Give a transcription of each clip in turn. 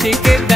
Así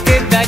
इश्क द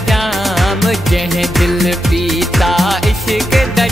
जह दिल पीता इश्क द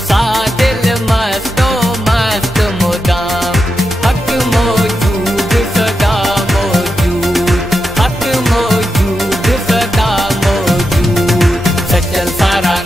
सा दिल मस्तो मस्त मोदाम। हक मौजूद, सदा मौजूद। हक मौजूद, सदा मौजूद। सचल सारा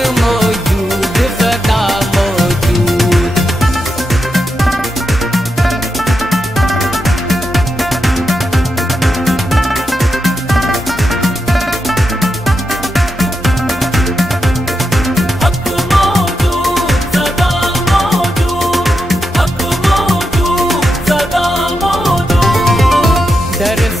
That is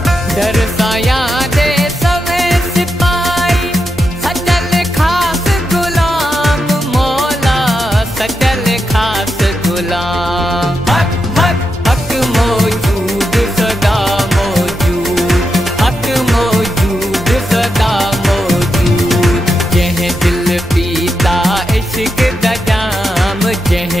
पीता इश्क का जाम जह